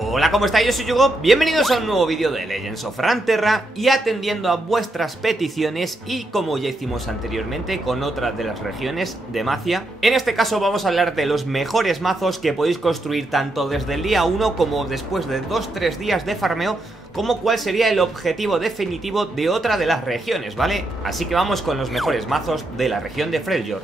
Hola, ¿cómo estáis? Yo soy Yugo, bienvenidos a un nuevo vídeo de Legends of Runeterra y atendiendo a vuestras peticiones y como ya hicimos anteriormente con otra de las regiones de Macia, en este caso vamos a hablar de los mejores mazos que podéis construir tanto desde el día 1 como después de 2-3 días de farmeo como cuál sería el objetivo definitivo de otra de las regiones, ¿vale? Así que vamos con los mejores mazos de la región de Freljord.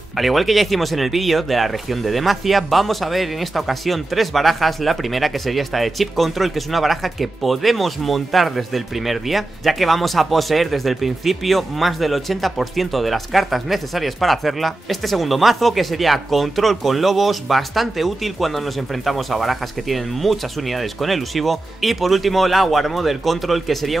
Al igual que ya hicimos en el vídeo de la región de Demacia, vamos a ver en esta ocasión tres barajas, la primera que sería esta de Chip Control, que es una baraja que podemos montar desde el primer día, ya que vamos a poseer desde el principio más del 80% de las cartas necesarias para hacerla. Este segundo mazo, que sería Control con Lobos, bastante útil cuando nos enfrentamos a barajas que tienen muchas unidades con elusivo. Y por último, la War Model Control, que sería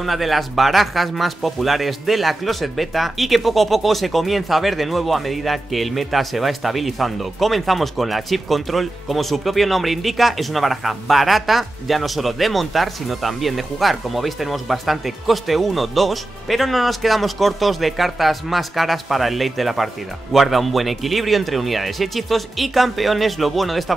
una de las barajas más populares de la Closet Beta y que poco a poco se comienza a ver de nuevo a medida que el meta se va estabilizando. Comenzamos con la Chip Control, como su propio nombre indica, es una baraja barata, ya no solo de montar, sino también de jugar. Como veis tenemos bastante coste 1, 2, pero no nos quedamos cortos de cartas más caras para el late de la partida. Guarda un buen equilibrio entre unidades y hechizos y campeones, lo bueno de esta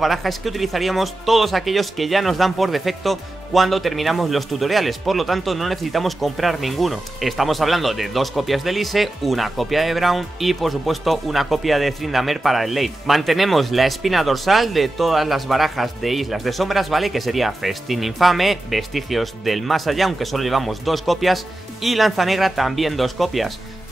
baraja es que utilizaríamos todos aquellos que ya nos dan por defecto cuando terminamos los tutoriales, por lo tanto no necesitamos comprar ninguno. Estamos hablando de dos copias de Lise, una copia de Brown y por supuesto una copia de Trindamer para el late. Mantenemos la espina dorsal de todas las barajas de Islas de Sombras, ¿vale? Que sería Festín Infame, Vestigios del Más Allá, aunque solo llevamos dos copias, y Lanza Negra también dos copias.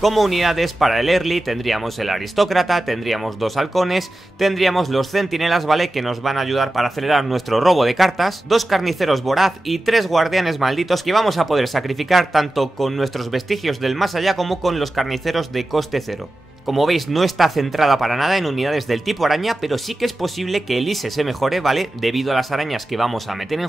Como unidades para el early tendríamos el aristócrata, tendríamos dos halcones, tendríamos los centinelas, ¿vale? Que nos van a ayudar para acelerar nuestro robo de cartas, dos carniceros voraz y tres guardianes malditos que vamos a poder sacrificar tanto con nuestros vestigios del más allá como con los carniceros de coste cero. Como veis no está centrada para nada en unidades del tipo araña, pero sí que es posible que Elise se mejore, ¿vale? Debido a las arañas que vamos a meter en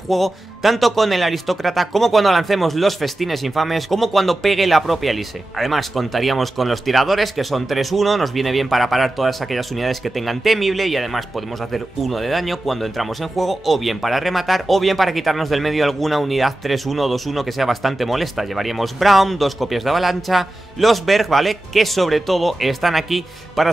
juego, tanto con el aristócrata como cuando lancemos los festines infames, como cuando pegue la propia Elise. Además contaríamos con los tiradores, que son 3-1, nos viene bien para parar todas aquellas unidades que tengan temible y además podemos hacer uno de daño cuando entramos en juego, o bien para rematar, o bien para quitarnos del medio alguna unidad 3-1 2-1 que sea bastante molesta. Llevaríamos Brown, dos copias de avalancha, los Berg, ¿vale? Que sobre todo es están aquí para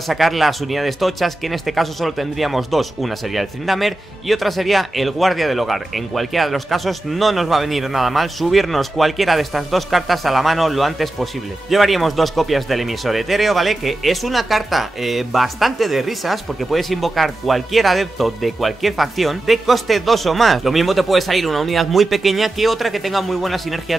sacar las unidades tochas, que en este caso solo tendríamos dos, una sería el Trindamer y otra sería el Guardia del Hogar. En cualquiera de los casos no nos va a venir nada mal subirnos cualquiera de estas dos cartas a la mano lo antes posible. Llevaríamos dos copias del emisor etéreo, ¿vale? Que es una carta eh, bastante de risas, porque puedes invocar cualquier adepto de cualquier facción de coste 2 o más. Lo mismo te puede salir una unidad muy pequeña que otra que tenga muy buena sinergia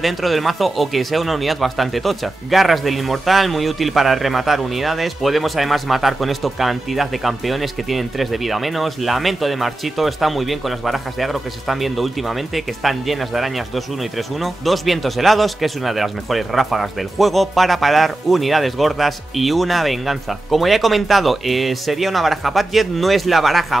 dentro del mazo o que sea una unidad bastante tocha. Garras del Inmortal, muy útil para rematar unidades Podemos además matar con esto cantidad de campeones que tienen 3 de vida o menos. Lamento de Marchito está muy bien con las barajas de agro que se están viendo últimamente, que están llenas de arañas 2-1 y 3-1. Dos vientos helados, que es una de las mejores ráfagas del juego, para parar unidades gordas y una venganza. Como ya he comentado, eh, sería una baraja budget, no es la baraja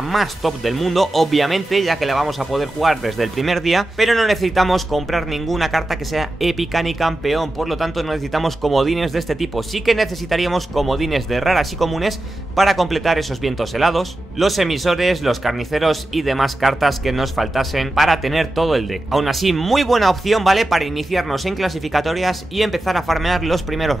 más top del mundo, obviamente, ya que la vamos a poder jugar desde el primer día, pero no necesitamos comprar ninguna carta que sea épica ni campeón, por lo tanto no necesitamos comodines de este tipo. Sí que necesitaríamos comodines de raras y comunes para completar esos vientos helados, los emisores, los carniceros y demás cartas que nos faltasen para tener todo el deck. Aún así, muy buena opción, ¿vale? Para iniciarnos en clasificatorias y empezar a farmear los primeros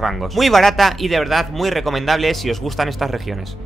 rangos. Muy barata y de verdad muy recomendable si os gustan estas regiones.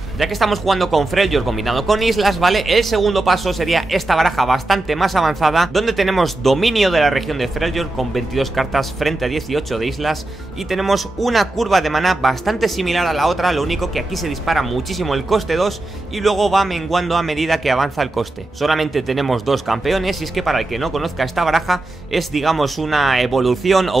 Ya que estamos jugando con Freljord combinado con islas, ¿vale? El segundo paso sería esta baraja bastante más avanzada Donde tenemos dominio de la región de Freljord con 22 cartas frente a 18 de islas Y tenemos una curva de mana bastante similar a la otra Lo único que aquí se dispara muchísimo el coste 2 Y luego va menguando a medida que avanza el coste Solamente tenemos dos campeones Y es que para el que no conozca esta baraja Es digamos una evolución o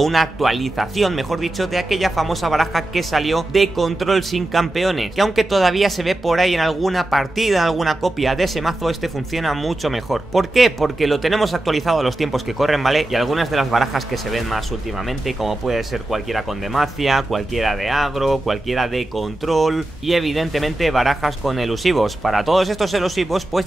una actualización Mejor dicho, de aquella famosa baraja que salió de control sin campeones Que aunque todavía se ve por ahí en alguna partida, alguna copia de ese mazo, este funciona mucho mejor. ¿Por qué? Porque lo tenemos actualizado a los tiempos que corren, ¿vale? Y algunas de las barajas que se ven más últimamente, como puede ser cualquiera con demacia, cualquiera de agro, cualquiera de control y evidentemente barajas con elusivos. Para todos estos elusivos, pues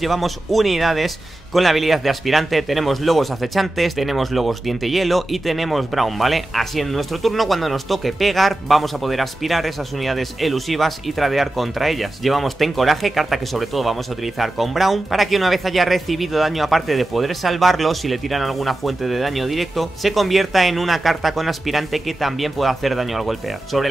llevamos unidades con la habilidad de aspirante, tenemos lobos acechantes, tenemos lobos diente hielo y tenemos brown, ¿vale? Así en nuestro turno, cuando nos toque pegar, vamos a poder aspirar esas unidades elusivas y tradear contra ellas Ten Coraje, carta que sobre todo vamos a utilizar con Brown, para que una vez haya recibido daño aparte de poder salvarlo, si le tiran alguna fuente de daño directo, se convierta en una carta con aspirante que también pueda hacer daño al golpear. Sobre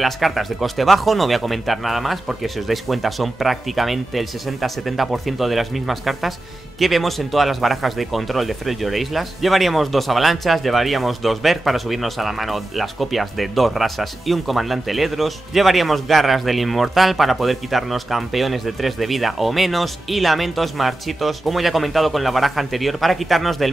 las cartas de coste bajo no voy a comentar nada más, porque si os dais cuenta son prácticamente el 60-70% de las mismas cartas que vemos en todas las barajas de control de Freljord Islas. Llevaríamos dos avalanchas, llevaríamos dos Berg para subirnos a la mano las copias de dos razas y un comandante Ledros, llevaríamos garras del inmortal para poder quitarnos campeones de 3 de vida o menos y lamentos marchitos, como ya he comentado con la baraja anterior, para quitarnos del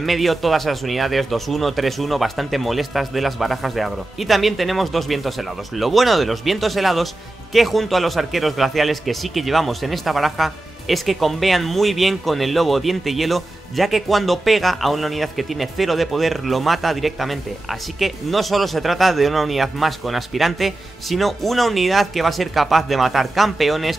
medio todas las unidades 2-1, 3-1 bastante molestas de las barajas de agro. Y también tenemos dos vientos helados. Lo bueno de los vientos helados que junto a los arqueros glaciales que sí que llevamos en esta baraja es que convean muy bien con el lobo diente hielo, ya que cuando pega a una unidad que tiene cero de poder lo mata directamente. Así que no solo se trata de una unidad más con aspirante, sino una unidad que va a ser capaz de matar campeones,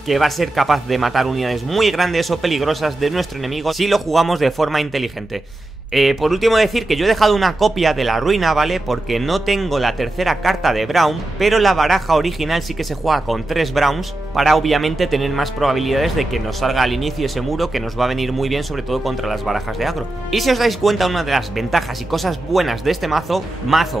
que va a ser capaz de matar unidades muy grandes o peligrosas de nuestro enemigo si lo jugamos de forma inteligente. Eh, por último decir que yo he dejado una copia de la ruina, ¿vale? Porque no tengo la tercera carta de Brown, pero la baraja original sí que se juega con tres Browns para obviamente tener más probabilidades de que nos salga al inicio ese muro que nos va a venir muy bien sobre todo contra las barajas de agro. Y si os dais cuenta una de las ventajas y cosas buenas de este mazo, mazo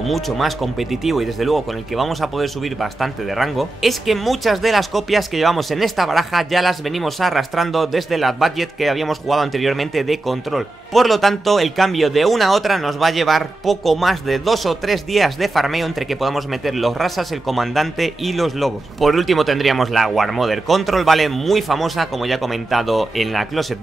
mucho más competitivo y desde luego con el que vamos a poder subir bastante de rango, es que muchas de las copias que llevamos en esta baraja ya las venimos arrastrando desde la budget que habíamos jugado anteriormente de control. Por lo tanto, el cambio de una a otra nos va a llevar poco más de dos o tres días de farmeo entre que podamos meter los rasas, el comandante y los lobos. Por último tendríamos la War Mother Control, ¿vale? Muy famosa, como ya he comentado en la Closet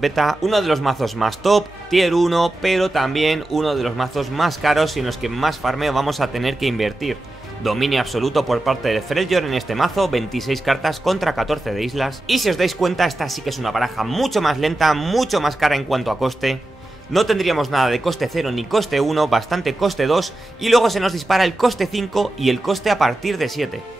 Beta, uno de los mazos más top, tier 1, pero también uno de los mazos más caros y en los que más farmeo vamos a tener que invertir. Dominio absoluto por parte de Freljord en este mazo, 26 cartas contra 14 de islas. Y si os dais cuenta, esta sí que es una baraja mucho más lenta, mucho más cara en cuanto a coste no tendríamos nada de coste 0 ni coste 1, bastante coste 2 y luego se nos dispara el coste 5 y el coste a partir de 7.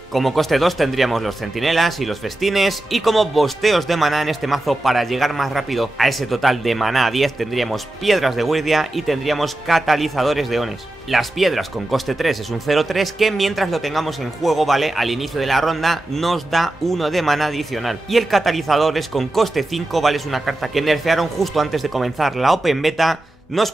Como coste 2 tendríamos los centinelas y los festines y como bosteos de maná en este mazo para llegar más rápido a ese total de maná a 10 tendríamos piedras de guardia y tendríamos catalizadores de ones. Las piedras con coste 3 es un 0-3 que mientras lo tengamos en juego, ¿vale? Al inicio de la ronda nos da 1 de maná adicional. Y el catalizador es con coste 5, ¿vale? Es una carta que nerfearon justo antes de comenzar la Open Beta nos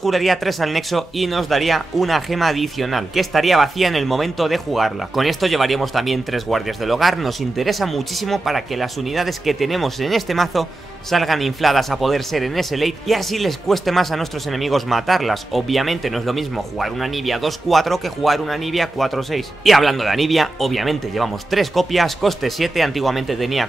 curaría 3 al nexo y nos daría una gema adicional, que estaría vacía en el momento de jugarla. Con esto llevaríamos también 3 guardias del hogar, nos interesa muchísimo para que las unidades que tenemos en este mazo salgan infladas a poder ser en ese late y así les cueste más a nuestros enemigos matarlas. Obviamente no es lo mismo jugar una Anivia 2-4 que jugar una Anivia 4-6. Y hablando de Anivia, obviamente llevamos 3 copias, coste 7, antiguamente tenía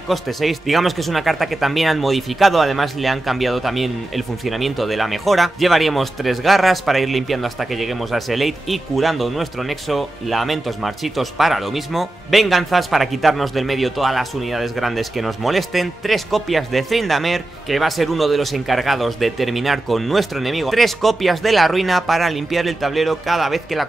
coste 6. Digamos que es una carta que también han modificado, además le han cambiado también el funcionamiento de la mejora. Llevaríamos tres garras para ir limpiando hasta que lleguemos a ese late y curando nuestro nexo, lamentos marchitos para lo mismo, venganzas para quitarnos del medio todas las unidades grandes que nos molesten, tres copias de Trindamer, que va a ser uno de los encargados de terminar con nuestro enemigo, tres copias de la ruina para limpiar el tablero cada vez que la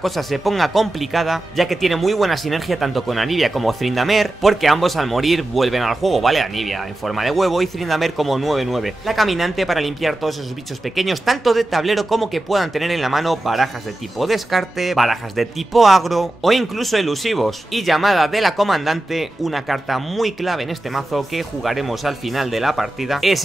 cosa se ponga complicada, ya que tiene muy buena sinergia tanto con Anivia como Trindamer, porque ambos al morir vuelven al juego, ¿vale? Anivia en forma de huevo y Trindamer como 9-9. La caminante para limpiar todos esos bichos pequeños, tanto de tablero como que puedan tener en la mano barajas de tipo descarte, barajas de tipo agro o incluso elusivos. Y llamada de la comandante, una carta muy clave en este mazo que jugaremos al final de la partida. Es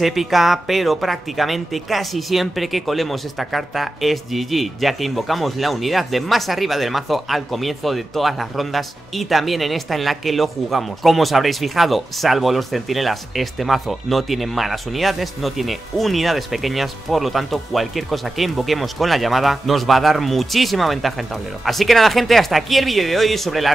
épica, pero prácticamente casi siempre que colemos esta carta es GG, ya que invocamos la unidad de más arriba del mazo al comienzo de todas las rondas y también en esta en la que lo jugamos. Como os habréis fijado, salvo los centinelas, este mazo no tiene malas unidades, no tiene unidades pequeñas, por lo tanto cualquier cosa que invoquemos con la llamada nos va a dar muchísima ventaja en tablero. Así que nada gente, hasta aquí el vídeo de hoy sobre la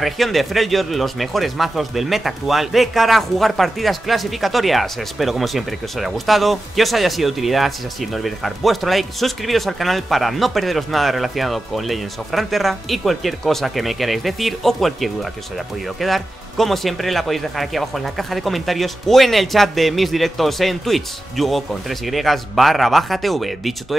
región de Freljord, los mejores mazos del meta actual de cara a jugar partidas clasificatorias. Espero como siempre que os haya gustado, que os haya sido de utilidad, si es así no olvidéis dejar vuestro like, suscribiros al canal para no perderos nada relacionado con Legends of Frontera y cualquier cosa que me queráis decir o cualquier duda que os haya podido quedar como siempre la podéis dejar aquí abajo en la caja de comentarios o en el chat de mis directos en Twitch, yugo con 3y barra baja tv. Dicho todo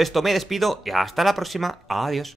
esto me despido y hasta la próxima, adiós.